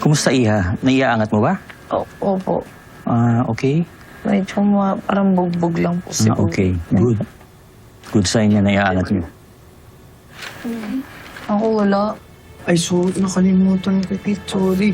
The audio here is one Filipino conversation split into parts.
Kumusta Iha? Naiaangat mo ba? O- Opo. Ah, okay. Medyo ma- parang bugbog lang po Ah, siguro. okay. Good. Good sign yan, naiaangat mo. Ako wala. Ay, sorry. Nakalimutan ko, Pete. Sorry.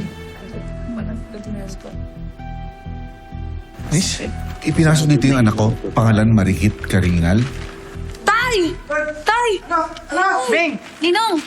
Miss, ipinasok dito yung anak ko. Pangalan Marikit Karingal. Tay! Tay! Bing! Ninong!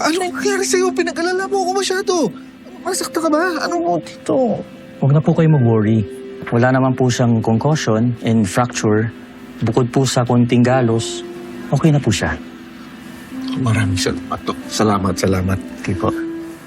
Ano nangyari sa'yo? Pinag-alala mo ako masyado. Masakta ka ba? Ano mo dito? Huwag na po kayo mag-worry. Wala naman po siyang concussion and fracture. Bukod po sa konting galos, okay na po siya. Maraming salamat. Dok. Salamat, salamat. Okay po.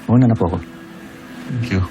Una na po ako. Thank you.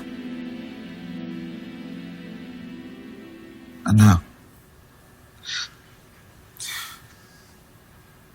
Anak.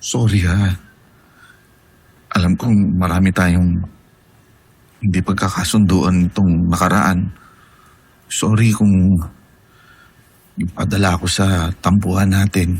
Sorry ha. Kong marami tayong hindi pagkakasunduan itong nakaraan. Sorry kung ipadala ko sa tampuhan natin.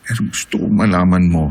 Pero gusto kong malaman mo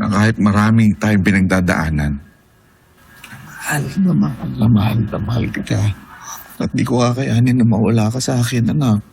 na kahit marami tayong pinagdadaanan, mahal na mahal na mahal na mahal kita. At di ko kakayanin na mawala ka sa akin, anak.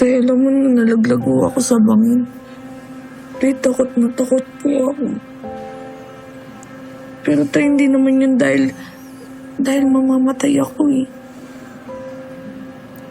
Tay, alam mo na nalaglag po ako sa bangin. Tay, takot na takot po ako. Pero tay, hindi naman yun dahil, dahil mamamatay ako eh.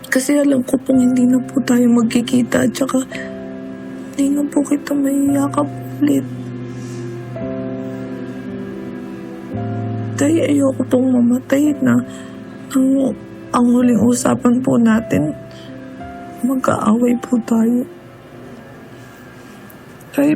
Kasi alam ko pong hindi na po tayo magkikita at saka hindi na po kita maiyakap ulit. Tay, ayoko pong mamatay na ang, ang huling usapan po natin magkaaway po tayo. Tay,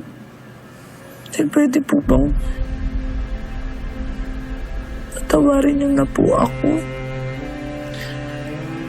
tay, pwede po bang patawarin niyo na po ako?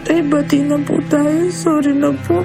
Tay, bati na po tayo. Sorry na po.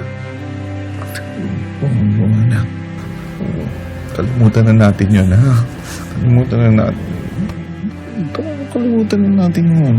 Oo, oo, anak. Oo. Kalimutan na natin yun, ha? Kalimutan na natin. Kal- Kalimutan na natin yun.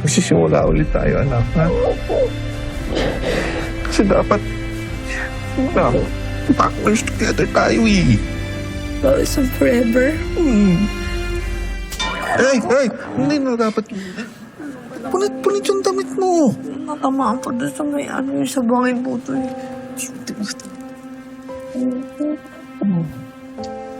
Magsisimula ulit tayo, anak, ha? Kasi dapat, na, partners together tayo, eh. Always and forever. Hmm. Hey, hey! Hindi na dapat. Punit, punit yung damit mo. Natamaan po doon sa may ano yung sa bangin po to eh.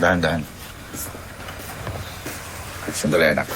Dahan-dahan. Sandali, anak.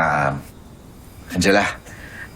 Ah, Angela,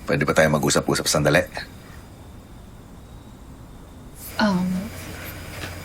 pwede ba tayo mag-usap-usap sandali?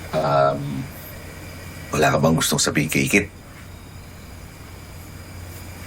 Um, Wala ka bang gustong sabihin kay Ikit?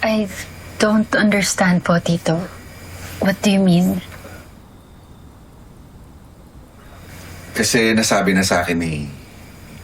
I don't understand po, Tito. What do you mean? Kasi nasabi na sa akin ni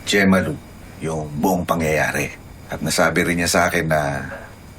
Gemma Lu yung buong pangyayari. At nasabi rin niya sa akin na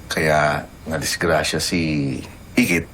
kaya nadisgrasya si Ikit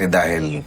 eh dahil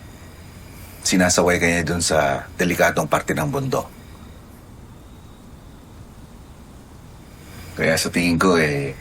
sinasaway kanya dun sa delikatong parte ng bundok. Kaya sa tingin ko eh,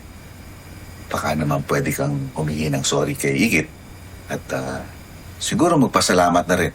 baka naman pwede kang humingi ng sorry kay Ikit. At ah, siguro magpasalamat na rin.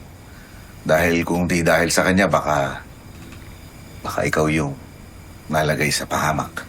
Dahil kung di dahil sa kanya, baka, baka ikaw yung nalagay sa pahamak.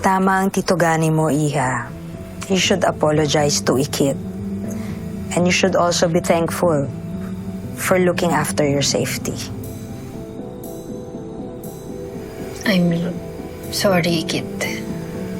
Tama ang titugani mo, Iha. You should apologize to Ikit. And you should also be thankful for looking after your safety. I'm sorry, Kit.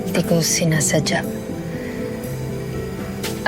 Hindi ko sinasadya.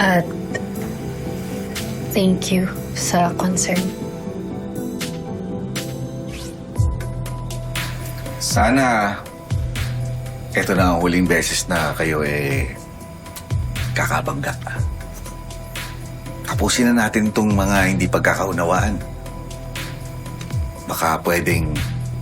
At thank you sa concern. Sana, ito na ang huling beses na kayo eh kakabangga. Tapusin na natin itong mga hindi pagkakaunawaan. Baka pwedeng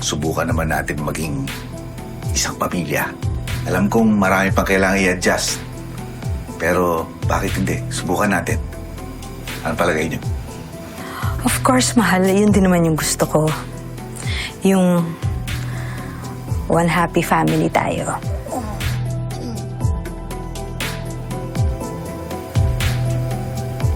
subukan naman natin maging isang pamilya. Alam kong marami pang kailangan i-adjust. Pero bakit hindi? Subukan natin. Ano palagay niyo? Of course, mahal. Yun din naman yung gusto ko. Yung one happy family tayo.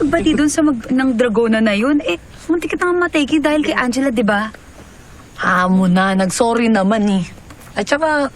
Ba't doon sa mag, ng dragona na yun? Eh, munti ka nang matake dahil kay Angela, di ba? Amo na, nagsorry naman eh. At saka,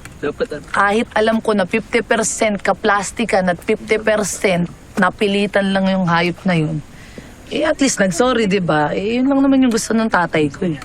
kahit alam ko na 50% ka plastikan at 50% napilitan lang yung hayop na yun. Eh, at least nagsorry, di ba? Eh, yun lang naman yung gusto ng tatay ko eh.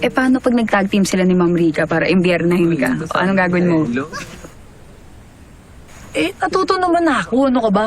Eh, paano pag nag-tag team sila ni Ma'am Rica para imbiernahin ka? O anong gagawin mo? Eh, natuto naman ako. Ano ka ba?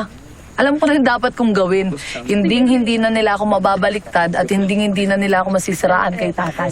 Alam ko rin dapat kong gawin. Hinding hindi na nila ako mababaliktad at hinding hindi na nila ako masisiraan kay tatay.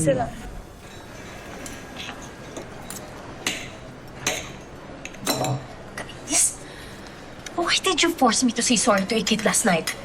Why did you force me to say sorry to Ikit last night?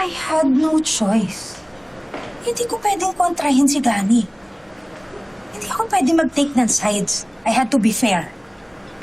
I had no choice. Hindi ko pwedeng kontrahin si Gani. Hindi ako pwedeng mag-take ng sides. I had to be fair.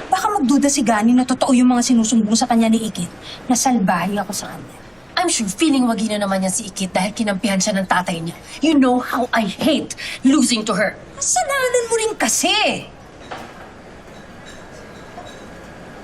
Baka magduda si Gani na totoo yung mga sinusumbong sa kanya ni Ikit na salbahe ako sa kanya. I'm sure feeling wagi na naman yan si Ikit dahil kinampihan siya ng tatay niya. You know how I hate losing to her. Kasalanan mo rin kasi.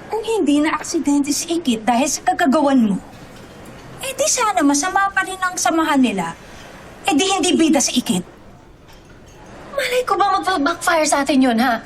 Kung hindi na aksidente si Ikit dahil sa kagagawan mo, eh di sana masama pa rin ang samahan nila. Eh di hindi bida si Ikit. Malay ko ba mag-backfire sa atin yun, ha?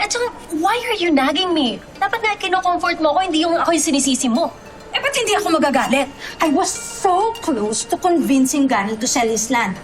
At saka, why are you nagging me? Dapat na kinocomfort mo ako, hindi yung ako yung sinisisi mo. Eh, ba't hindi ako magagalit? I was so close to convincing Gani to sell his land.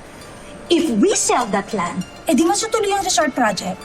If we sell that land, eh di masutuloy ang resort project.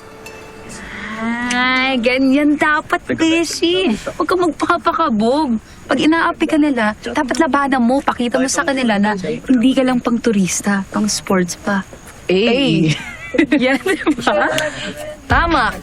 Ay, ganyan dapat, Beshi. Huwag kang magpapakabog. Pag inaapi ka nila, dapat labanan mo. Pakita mo sa kanila na hindi ka lang pang turista, pang sports pa. Eh, Yan, di ba? tama.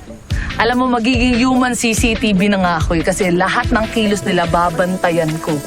Alam mo, magiging human CCTV na nga ako eh. Kasi lahat ng kilos nila babantayan ko.